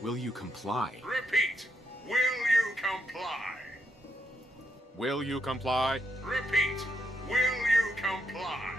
Will you comply? Repeat. Will you comply? Will you comply? Repeat. Will you comply?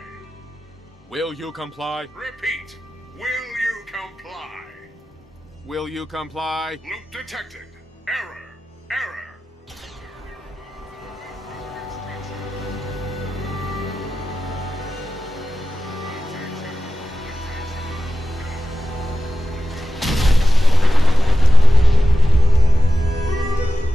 Will you comply? Repeat. Will you comply? Will you comply? Loop detected. Error.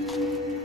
Error. Attention.